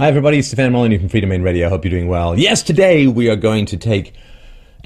Hi, everybody. Stefan Molyneux from Freedomain Radio. I Hope you're doing well. Yes, today we are going to take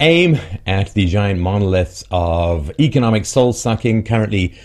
aim at the giant monoliths of economic soul sucking, currently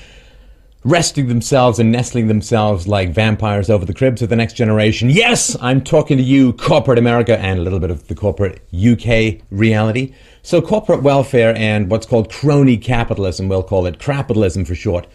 resting themselves and nestling themselves like vampires over the cribs of the next generation. Yes, I'm talking to you, corporate America, and a little bit of the corporate UK reality. So, corporate welfare and what's called crony capitalism, we'll call it crapitalism for short,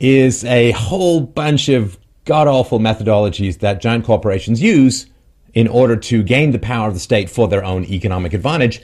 is a whole bunch of god awful methodologies that giant corporations use in order to gain the power of the state for their own economic advantage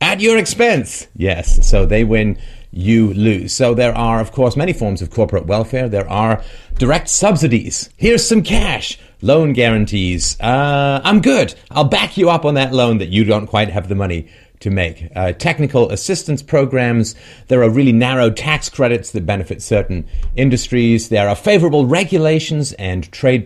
at your expense. Yes, so they win, you lose. So there are, of course, many forms of corporate welfare. There are direct subsidies. Here's some cash. Loan guarantees. Uh, I'm good. I'll back you up on that loan that you don't quite have the money to make. Uh, technical assistance programs. There are really narrow tax credits that benefit certain industries. There are favorable regulations and trade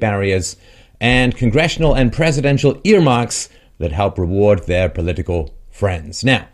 barriers, and congressional and presidential earmarks that help reward their political friends. Now,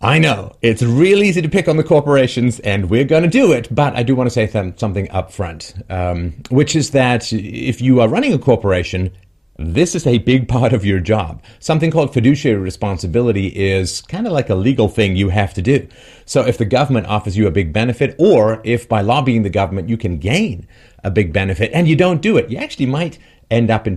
I know it's real easy to pick on the corporations, and we're going to do it, but I do want to say th- something up front, um, which is that if you are running a corporation, this is a big part of your job. Something called fiduciary responsibility is kind of like a legal thing you have to do. So if the government offers you a big benefit, or if by lobbying the government you can gain a big benefit and you don't do it, you actually might end up in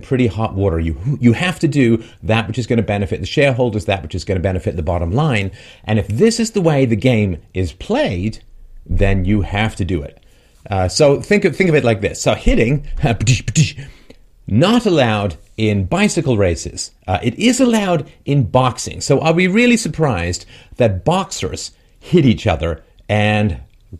pretty hot water. You, you have to do that which is going to benefit the shareholders, that which is going to benefit the bottom line. And if this is the way the game is played, then you have to do it. Uh, so think of, think of it like this. So hitting, not allowed in bicycle races. Uh, it is allowed in boxing. So are we really surprised that boxers hit each other and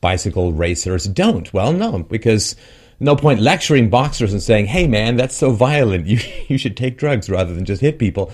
bicycle racers don't? Well, no, because no point lecturing boxers and saying, hey man, that's so violent. You, you should take drugs rather than just hit people.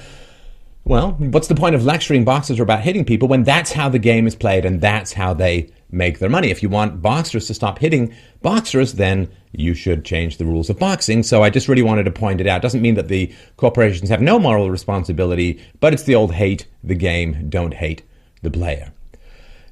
Well, what's the point of lecturing boxers about hitting people when that's how the game is played and that's how they make their money? If you want boxers to stop hitting boxers, then you should change the rules of boxing. So I just really wanted to point it out. It doesn't mean that the corporations have no moral responsibility, but it's the old hate the game, don't hate the player.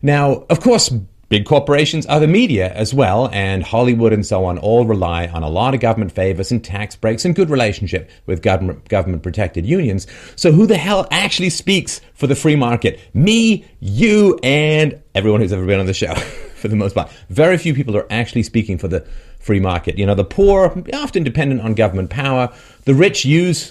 Now, of course, big corporations are the media as well, and Hollywood and so on all rely on a lot of government favors and tax breaks and good relationship with government government protected unions. So who the hell actually speaks for the free market? Me, you, and everyone who's ever been on the show, for the most part. Very few people are actually speaking for the free market. You know, the poor, often dependent on government power. The rich use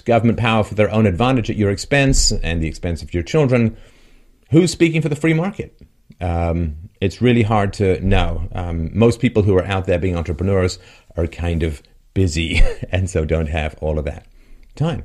government power for their own advantage at your expense and the expense of your children. Who's speaking for the free market? Um, it's really hard to know. Um, most people who are out there being entrepreneurs are kind of busy and so don't have all of that time.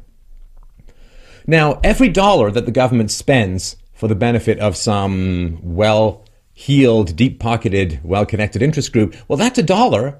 Now, every dollar that the government spends for the benefit of some well heeled, deep pocketed, well connected interest group, well, that's a dollar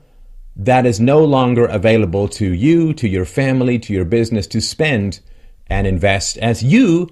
that is no longer available to you, to your family, to your business to spend and invest as you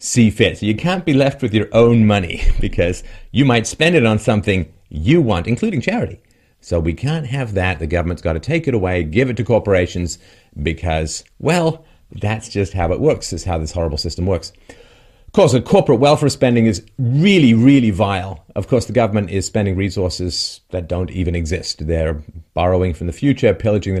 see fit. So you can't be left with your own money because you might spend it on something you want, including charity. So we can't have that. The government's got to take it away, give it to corporations because, well, that's just how it works, is how this horrible system works. Of course, the corporate welfare spending is really, really vile. Of course, the government is spending resources that don't even exist. They're borrowing from the future, pillaging the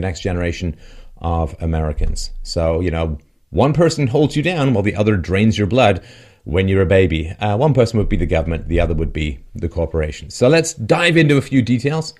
next generation of Americans. So, you know, one person holds you down while the other drains your blood when you're a baby. Uh, one person would be the government, the other would be the corporation. So let's dive into a few details.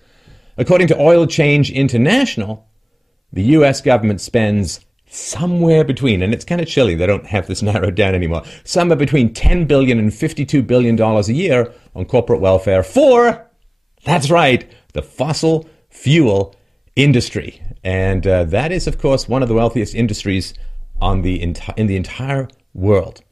According to Oil Change International, the US government spends somewhere between, and it's kind of chilly, they don't have this narrowed down anymore, somewhere between $10 billion and $52 billion a year on corporate welfare for, that's right, the fossil fuel industry. And uh, that is, of course, one of the wealthiest industries on the enti- in the entire world.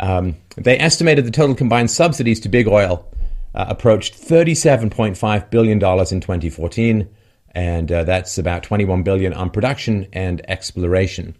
Um, they estimated the total combined subsidies to big oil uh, approached $37.5 billion in 2014 and uh, that's about 21 billion on production and exploration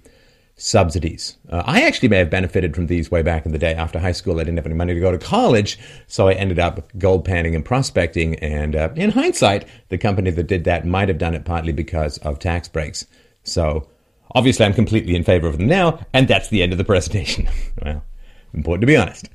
subsidies. Uh, I actually may have benefited from these way back in the day. After high school, I didn't have any money to go to college, so I ended up gold panning and prospecting. And uh, in hindsight, the company that did that might have done it partly because of tax breaks. So obviously, I'm completely in favor of them now, and that's the end of the presentation. well, important to be honest.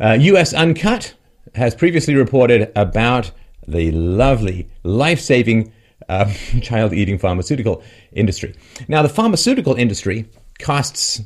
U.S. Uh, Uncut has previously reported about the lovely, life saving uh, child eating pharmaceutical industry. Now, the pharmaceutical industry costs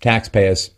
taxpayers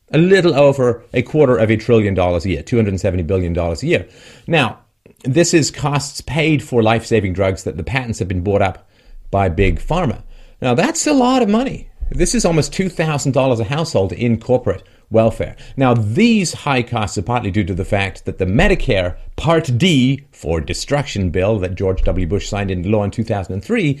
a little over a quarter of a trillion dollars a year, $270 billion a year. Now, this is costs paid for life saving drugs that the patents have been bought up by big pharma. Now, that's a lot of money. This is almost $2,000 a household in corporate welfare. Now, these high costs are partly due to the fact that the Medicare Part D for destruction bill that George W. Bush signed into law in 2003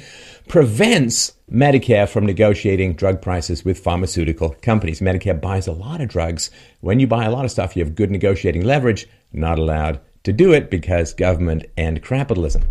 prevents Medicare from negotiating drug prices with pharmaceutical companies. Medicare buys a lot of drugs. When you buy a lot of stuff, you have good negotiating leverage, not allowed to do it because government and capitalism.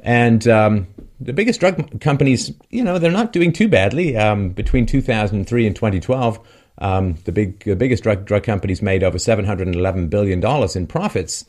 And um, the biggest drug companies, you know, they're not doing too badly. Um, between 2003 and 2012, um, the big, the biggest drug drug companies made over 711 billion dollars in profits,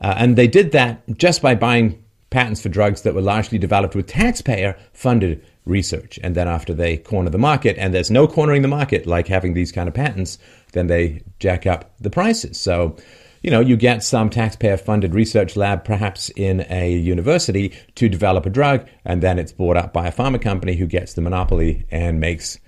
uh, and they did that just by buying patents for drugs that were largely developed with taxpayer-funded research. And then after they corner the market, and there's no cornering the market like having these kind of patents, then they jack up the prices. So you know, you get some taxpayer funded research lab, perhaps in a university, to develop a drug, and then it's bought up by a pharma company who gets the monopoly and makes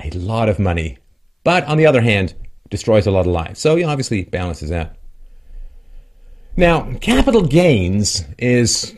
a lot of money. But on the other hand, destroys a lot of lives. So, you know, obviously balances out. Now, capital gains is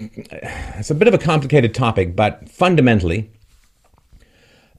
it's a bit of a complicated topic, but fundamentally,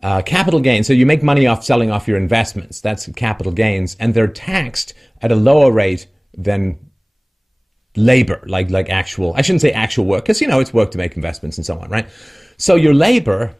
uh, capital gains. So you make money off selling off your investments. That's capital gains, and they're taxed at a lower rate than labor, like like actual. I shouldn't say actual work because you know it's work to make investments and so on, right? So your labor,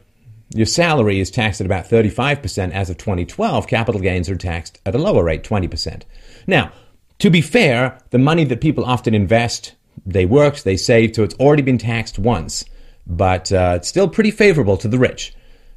your salary is taxed at about thirty five percent as of 2012. Capital gains are taxed at a lower rate, twenty percent. Now, to be fair, the money that people often invest, they worked, they saved, so it's already been taxed once, but uh, it's still pretty favorable to the rich.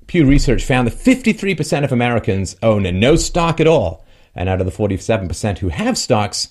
Pew Research found that 53% of Americans own no stock at all. And out of the 47% who have stocks,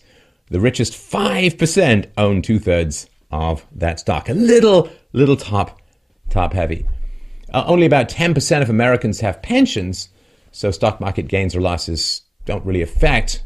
the richest 5% own two thirds of that stock. A little, little top, top heavy. Uh, only about 10% of Americans have pensions, so stock market gains or losses don't really affect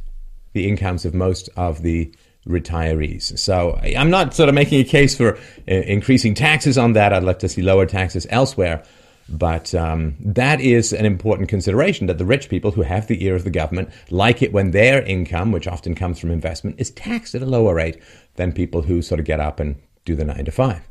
the incomes of most of the retirees. So I'm not sort of making a case for uh, increasing taxes on that. I'd like to see lower taxes elsewhere. But um, that is an important consideration that the rich people who have the ear of the government like it when their income, which often comes from investment, is taxed at a lower rate than people who sort of get up and do the nine to five.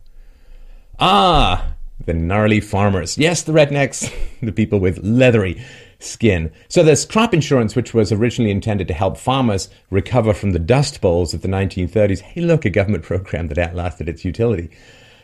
Ah, the gnarly farmers. Yes, the rednecks, the people with leathery skin. So there's crop insurance, which was originally intended to help farmers recover from the dust bowls of the 1930s. Hey, look, a government program that outlasted its utility.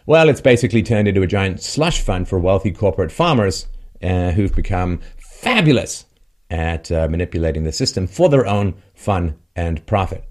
Well, it's basically turned into a giant slush fund for wealthy corporate farmers uh, who've become fabulous at uh, manipulating the system for their own fun and profit.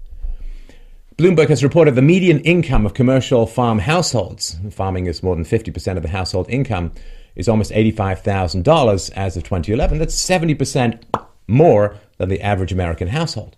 Bloomberg has reported the median income of commercial farm households, farming is more than 50% of the household income, is almost $85,000 as of 2011. That's 70% more than the average American household.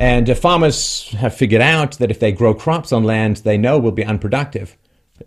And farmers have figured out that if they grow crops on land they know will be unproductive,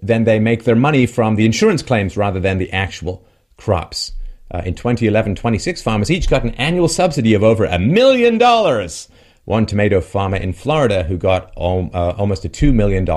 then they make their money from the insurance claims rather than the actual crops. Uh, in 2011, 26 farmers each got an annual subsidy of over a million dollars. One tomato farmer in Florida who got uh, almost a $2 million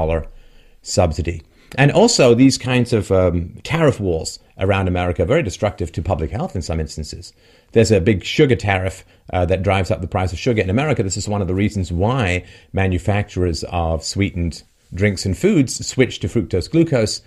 subsidy. And also, these kinds of um, tariff wars around America are very destructive to public health in some instances. There's a big sugar tariff uh, that drives up the price of sugar in America. This is one of the reasons why manufacturers of sweetened drinks and foods switched to fructose glucose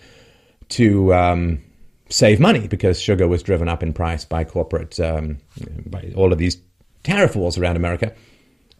to um, save money because sugar was driven up in price by corporate, um, by all of these tariff wars around America.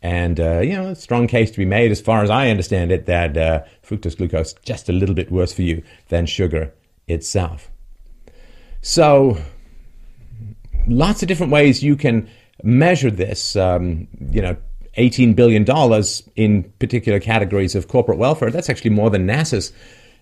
And, uh, you know, a strong case to be made, as far as I understand it, that uh, fructose glucose just a little bit worse for you than sugar itself. So, lots of different ways you can measure this. Um, you know, $18 billion in particular categories of corporate welfare. That's actually more than NASA's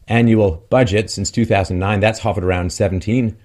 annual budget since 2009. That's hovered around 17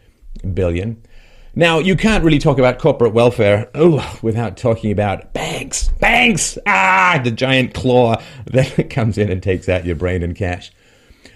billion. Now, you can't really talk about corporate welfare oh, without talking about banks. Banks! Ah, the giant claw that comes in and takes out your brain and cash.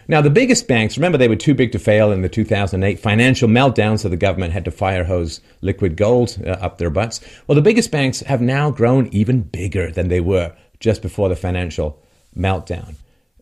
Now, the biggest banks, remember they were too big to fail in the 2008 financial meltdown, so the government had to fire hose liquid gold uh, up their butts. Well, the biggest banks have now grown even bigger than they were just before the financial meltdown.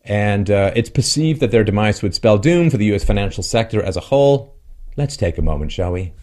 and uh, it's perceived that their demise would spell doom for the US financial sector as a whole. Let's take a moment, shall we?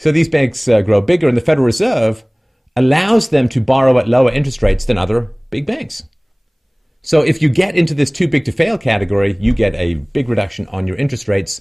So these banks uh, grow bigger, and the Federal Reserve allows them to borrow at lower interest rates than other big banks. So if you get into this too big to fail category, you get a big reduction on your interest rates.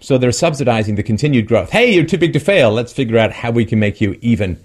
So they're subsidizing the continued growth. Hey, you're too big to fail. Let's figure out how we can make you even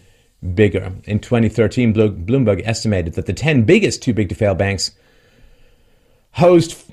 bigger. In 2013, Bloomberg estimated that the 10 biggest too big to fail banks host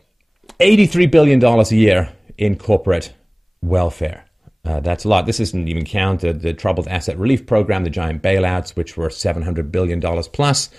$83 billion a year in corporate welfare. Uh, that's a lot. This isn't even counted the troubled asset relief program, the giant bailouts, which were $700 billion plus,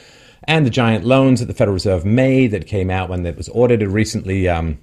and the giant loans that the Federal Reserve made that came out when it was audited recently. Um,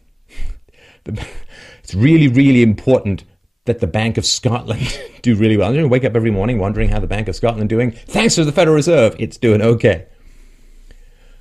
it's really, really important that the Bank of Scotland do really well. You wake up every morning wondering how the Bank of Scotland is doing. Thanks to the Federal Reserve, it's doing okay.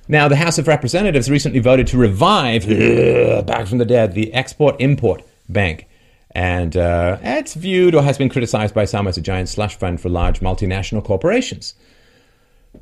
Now, the House of Representatives recently voted to revive, back from the dead, the Export Import Bank. And uh, it's viewed or has been criticized by some as a giant slush fund for large multinational corporations.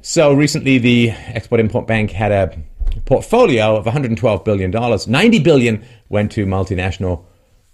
So recently, the Export Import Bank had a portfolio of $112 billion. 90 billion went to multinational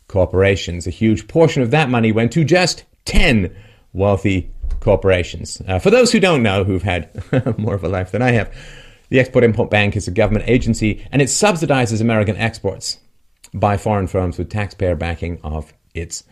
corporations. A huge portion of that money went to just 10 wealthy corporations. Uh, for those who don't know, who've had more of a life than I have, the Export Import Bank is a government agency and it subsidizes American exports by foreign firms with taxpayer backing of its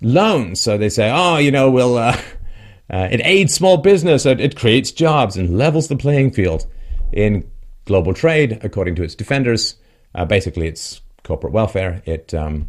loans. So they say, oh, you know, we'll, uh, uh, it aids small business, it, it creates jobs and levels the playing field in global trade, according to its defenders. Uh, basically, it's corporate welfare. It um,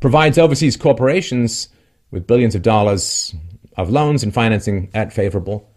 provides overseas corporations with billions of dollars of loans and financing at favorable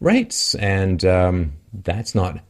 rates. And um, that's not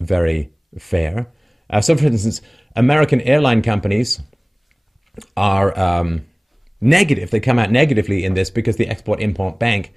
very fair. Uh, so, for instance, American airline companies are um, negative. They come out negatively in this because the Export Import Bank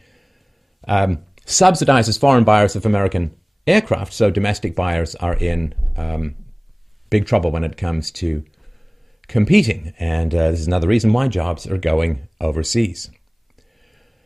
um, subsidizes foreign buyers of American aircraft. So domestic buyers are in um, big trouble when it comes to competing. And uh, this is another reason why jobs are going overseas.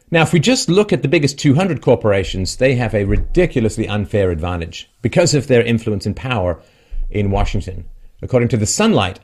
Now, if we just look at the biggest 200 corporations, they have a ridiculously unfair advantage because of their influence and power in Washington. According to the Sunlight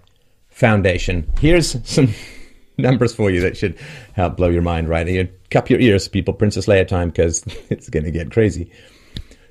Foundation, here's some numbers for you that should help blow your mind, right? You cup your ears, people, Princess Leia time, because it's going to get crazy.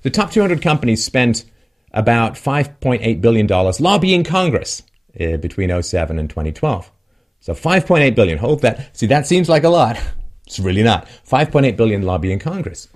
The top 200 companies spent about $5.8 billion lobbying Congress uh, between 07 and 2012. So 5.8 billion. Hold that. See, that seems like a lot. It's really not. 5.8 billion lobbying Congress.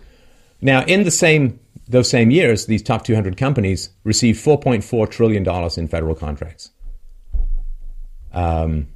Now, in the same those same years, these top 200 companies received $4.4 trillion in federal contracts. Um,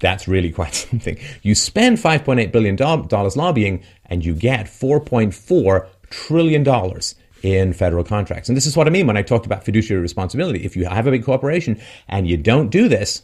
that's really quite something. You spend $5.8 billion lobbying and you get $4.4 trillion in federal contracts. And this is what I mean when I talked about fiduciary responsibility. If you have a big corporation and you don't do this,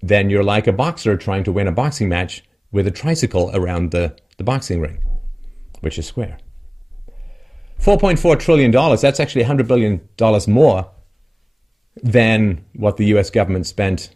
then you're like a boxer trying to win a boxing match with a tricycle around the, the boxing ring, which is square. $4.4 trillion, that's actually $100 billion more than what the US government spent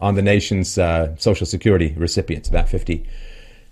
on the nation's uh, Social Security recipients, about 50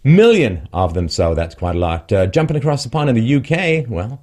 million of them, so that's quite a lot. Uh, jumping across the pond in the UK, well,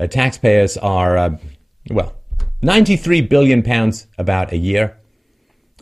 uh, taxpayers are, uh, well, 93 billion pounds about a year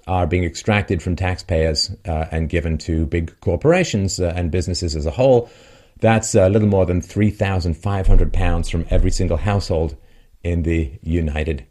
are being extracted from taxpayers uh, and given to big corporations uh, and businesses as a whole. That's a little more than £3,500 from every single household in the United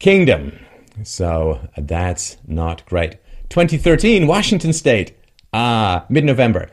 Kingdom. So that's not great. 2013, Washington State. Ah, mid November,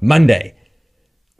Monday.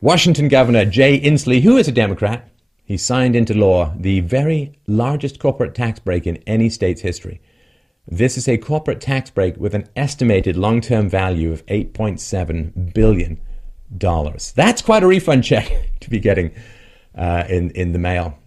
Washington Governor Jay Inslee, who is a Democrat, he signed into law the very largest corporate tax break in any state's history. This is a corporate tax break with an estimated long term value of $8.7 billion dollars. That's quite a refund check to be getting uh, in in the mail.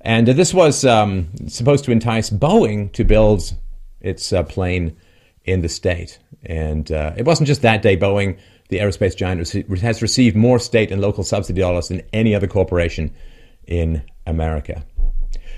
And uh, this was um, supposed to entice Boeing to build its uh, plane in the state. And uh, it wasn't just that day. Boeing, the aerospace giant, has received more state and local subsidy dollars than any other corporation in America.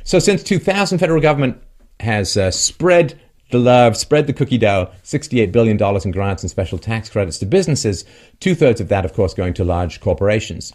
So since 2000, federal government has uh, spread the love, spread the cookie dough, $68 billion in grants and special tax credits to businesses, two thirds of that, of course, going to large corporations.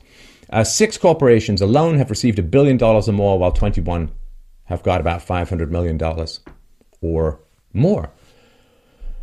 Uh, six corporations alone have received a billion dollars or more, while 21 have got about $500 million or more.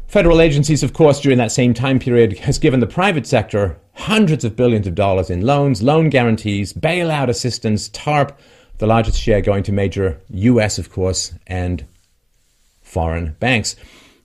Federal agencies, of course, during that same time period, has given the private sector hundreds of billions of dollars in loans, loan guarantees, bailout assistance, TARP, the largest share going to major US, of course, and foreign banks.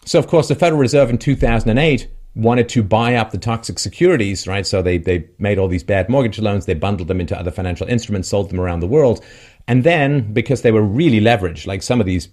So, of course, the Federal Reserve in 2008 wanted to buy up the toxic securities, right? So they, they made all these bad mortgage loans, they bundled them into other financial instruments, sold them around the world. And then, because they were really leveraged, like some of these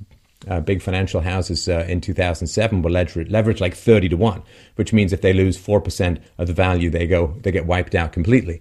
uh, big financial houses uh, in 2007 were leveraged, leveraged like 30 to 1, which means if they lose 4% of the value, they go they get wiped out completely.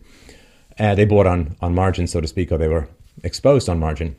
Uh, they bought on, on margin, so to speak, or they were exposed on margin.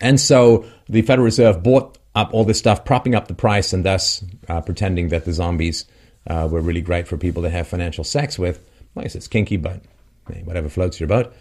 And so the Federal Reserve bought up all this stuff, propping up the price and thus uh, pretending that the zombies uh, were really great for people to have financial sex with. I guess it's kinky, but hey, whatever floats your boat.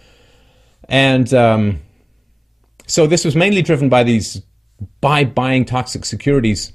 And um, so this was mainly driven by these by buying toxic securities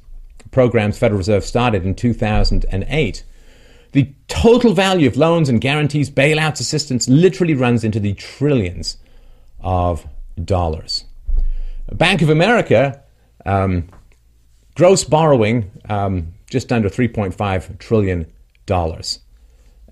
programs Federal Reserve started in 2008. The total value of loans and guarantees, bailouts, assistance literally runs into the trillions of dollars. Bank of America, um, gross borrowing um, just under $3.5 trillion.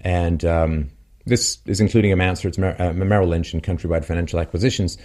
And um, this is including amounts for its Mer- uh, Merrill Lynch and Countrywide Financial Acquisitions.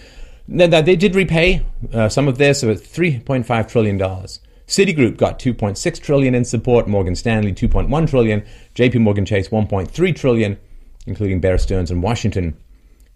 Now, they did repay uh, some of this, about $3.5 trillion. Citigroup got 2.6 trillion in support, Morgan Stanley 2.1 trillion, JP Morgan Chase 1.3 trillion, including Bear Stearns and Washington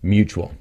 Mutual.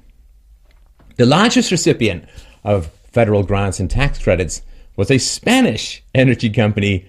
The largest recipient of federal grants and tax credits was a Spanish energy company,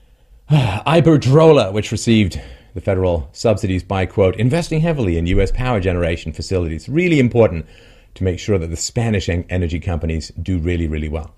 Iberdrola, which received the federal subsidies by, quote, investing heavily in U.S. power generation facilities. Really important to make sure that the Spanish energy companies do really, really well.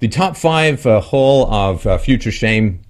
The top five uh, haul of uh, future shame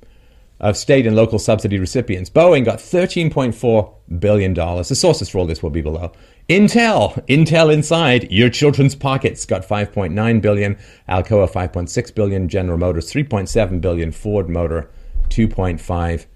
of state and local subsidy recipients. Boeing got $13.4 billion. The sources for all this will be below. Intel, Intel inside your children's pockets got 5.9 billion, Alcoa 5.6 billion, General Motors 3.7 billion, Ford Motor 2.5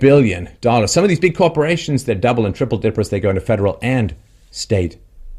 billion dollars. Some of these big corporations, they're double and triple dippers. They go into federal and state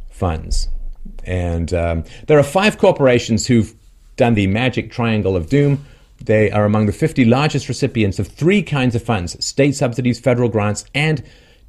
funds. And um, there are five corporations who've done the magic triangle of doom. They are among the 50 largest recipients of three kinds of funds state subsidies, federal grants, and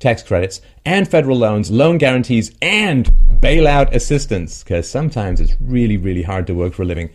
tax credits, and federal loans, loan guarantees, and bailout assistance, because sometimes it's really, really hard to work for a living.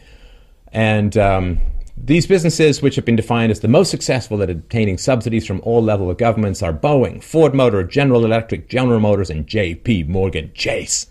And um, these businesses, which have been defined as the most successful at obtaining subsidies from all levels of governments, are Boeing, Ford Motor, General Electric, General Motors, and J.P. Morgan Chase.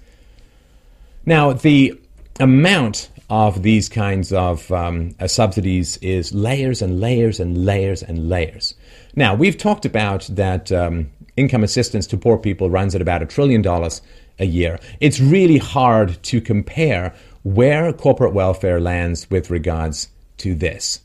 Now, the amount of these kinds of um, uh, subsidies is layers and layers and layers and layers. Now, we've talked about that um, income assistance to poor people runs at about a trillion dollars a year. It's really hard to compare where corporate welfare lands with regards to this.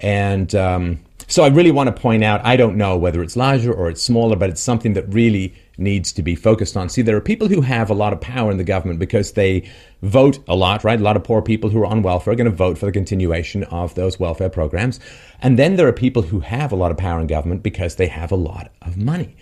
And um, so I really want to point out I don't know whether it's larger or it's smaller, but it's something that really needs to be focused on. See, there are people who have a lot of power in the government because they vote a lot, right? A lot of poor people who are on welfare are going to vote for the continuation of those welfare programs. And then there are people who have a lot of power in government because they have a lot of money.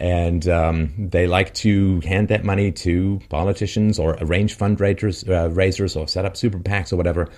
And um, they like to hand that money to politicians or arrange fundraisers uh, raisers or set up super PACs or whatever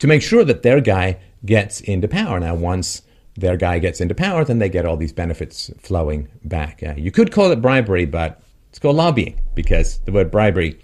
to make sure that their guy gets into power. Now, once their guy gets into power, then they get all these benefits flowing back. Uh, you could call it bribery, but it's called lobbying because the word bribery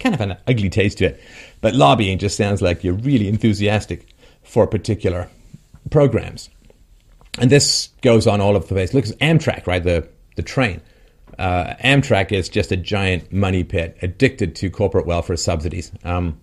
kind of an ugly taste to it. But lobbying just sounds like you're really enthusiastic for particular programs. And this goes on all over the place. Look at Amtrak, right? The the train. Uh, Amtrak is just a giant money pit, addicted to corporate welfare subsidies. Um,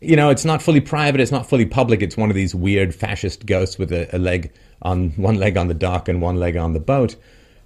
you know, it's not fully private, it's not fully public. It's one of these weird fascist ghosts with a, a leg on one leg on the dock and one leg on the boat.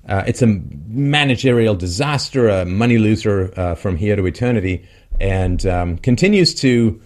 Uh, it's a managerial disaster, a money loser uh, from here to eternity, and um, continues to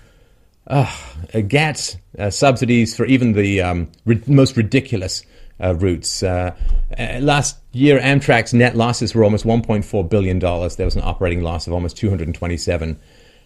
uh, get uh, subsidies for even the um, ri- most ridiculous uh, routes. Uh, last year, Amtrak's net losses were almost $1.4 billion. There was an operating loss of almost 227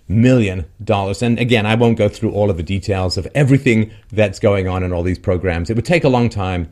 million dollars. And again, I won't go through all of the details of everything that's going on in all these programs. It would take a long time.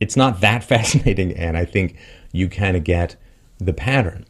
It's not that fascinating, and I think you kind of get the pattern.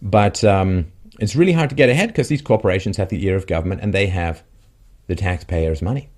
But um, it's really hard to get ahead because these corporations have the ear of government and they have the taxpayers' money.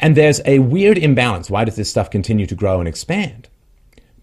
And there's a weird imbalance. Why does this stuff continue to grow and expand?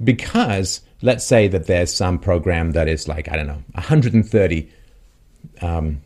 Because let's say that there's some program that is like, I don't know, 130 um,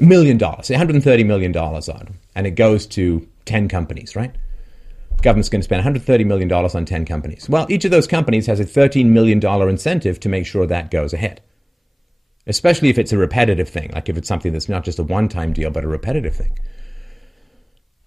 million dollars, 130 million dollars on, and it goes to 10 companies, right? Government's going to spend 130 million dollars on 10 companies. Well, each of those companies has a 13 million dollar incentive to make sure that goes ahead. Especially if it's a repetitive thing, like if it's something that's not just a one-time deal but a repetitive thing.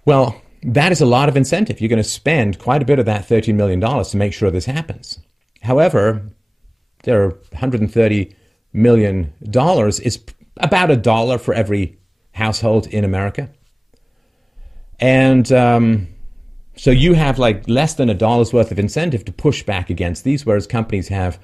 Well, that is a lot of incentive. You're going to spend quite a bit of that $13 million to make sure this happens. However, there are $130 million is about a dollar for every household in America. And um, so you have like less than a dollar's worth of incentive to push back against these, whereas companies have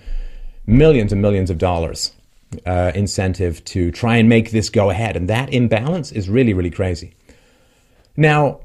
millions and millions of dollars uh, incentive to try and make this go ahead. And that imbalance is really, really crazy. Now,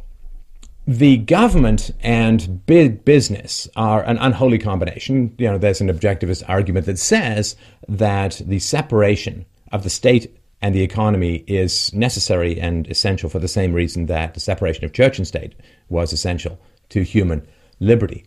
the government and big business are an unholy combination. You know, there's an objectivist argument that says that the separation of the state and the economy is necessary and essential for the same reason that the separation of church and state was essential to human liberty.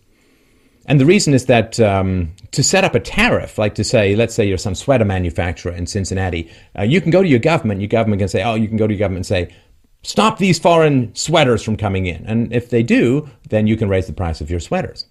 And the reason is that um, to set up a tariff, like to say, let's say you're some sweater manufacturer in Cincinnati, uh, you can go to your government, your government can say, oh, you can go to your government and say, stop these foreign sweaters from coming in. And if they do, then you can raise the price of your sweaters.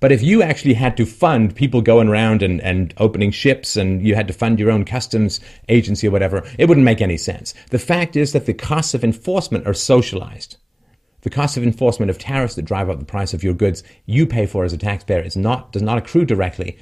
But if you actually had to fund people going around and, and opening ships and you had to fund your own customs agency or whatever, it wouldn't make any sense. The fact is that the costs of enforcement are socialized. The cost of enforcement of tariffs that drive up the price of your goods you pay for as a taxpayer is not, does not accrue directly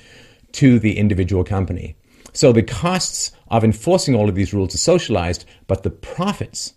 to the individual company. So the costs of enforcing all of these rules are socialized, but the profits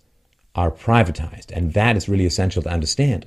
are privatized. And that is really essential to understand.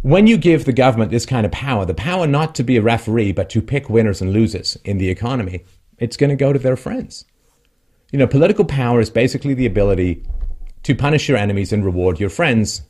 When you give the government this kind of power, the power not to be a referee, but to pick winners and losers in the economy, it's going to go to their friends. You know, political power is basically the ability to punish your enemies and reward your friends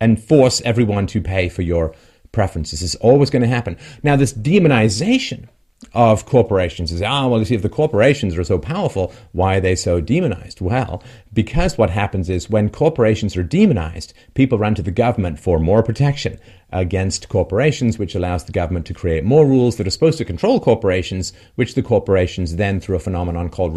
and force everyone to pay for your preferences. Is always going to happen. Now, this demonization of corporations is, ah, well, you see, if the corporations are so powerful, why are they so demonized? Well, because what happens is when corporations are demonized, people run to the government for more protection against corporations, which allows the government to create more rules that are supposed to control corporations, which the corporations then, through a phenomenon called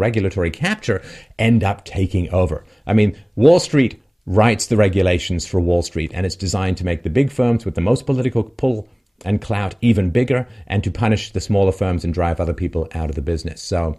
regulatory capture, end up taking over. I mean, Wall Street writes the regulations for Wall Street, and it's designed to make the big firms with the most political pull and clout even bigger and to punish the smaller firms and drive other people out of the business. So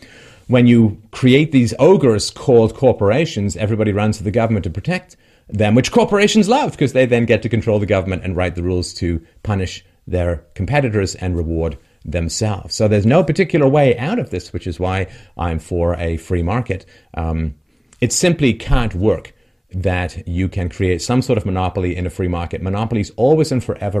when you create these ogres called corporations, everybody runs to the government to protect them, which corporations love because they then get to control the government and write the rules to punish their competitors and reward themselves. So there's no particular way out of this, which is why I'm for a free market. Um, it simply can't work that you can create some sort of monopoly in a free market. Monopolies always and forever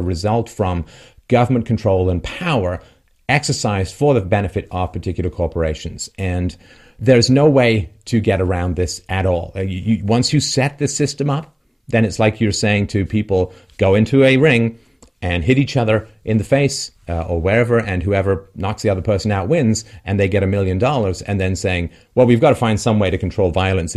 result from government control and power exercised for the benefit of particular corporations. And there's no way to get around this at all. Uh, you, you, once you set this system up, then it's like you're saying to people go into a ring and hit each other in the face uh, or wherever, and whoever knocks the other person out wins, and they get a million dollars, and then saying, well, we've got to find some way to control violence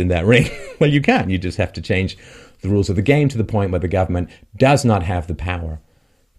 in that ring. well, you can't. You just have to change the rules of the game to the point where the government does not have the power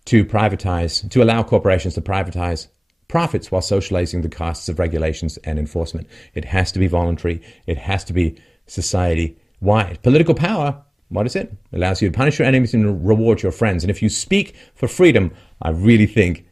to privatize, to allow corporations to privatize profits while socializing the costs of regulations and enforcement. It has to be voluntary. It has to be society wide. Political power what is? It allows you to punish your enemies and reward your friends. And if you speak for freedom, I really think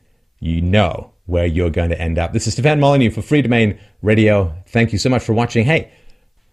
you know where you're going to end up. This is Stefan Molyneux for Freedomain Radio. Thank you so much for watching. Hey,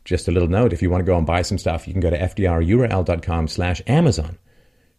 just a little note, if you want to go and buy some stuff, you can go to fdrurl.com slash Amazon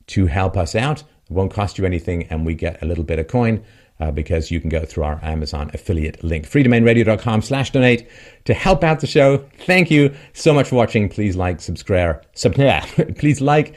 to help us out. It won't cost you anything, and we get a little bit of coin uh, because you can go through our Amazon affiliate link, freedomainradio.com slash donate to help out the show. Thank you so much for watching. Please like, subscribe, sub- please like,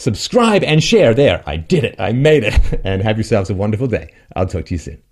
subscribe, and share. There, I did it. I made it. And have yourselves a wonderful day. I'll talk to you soon.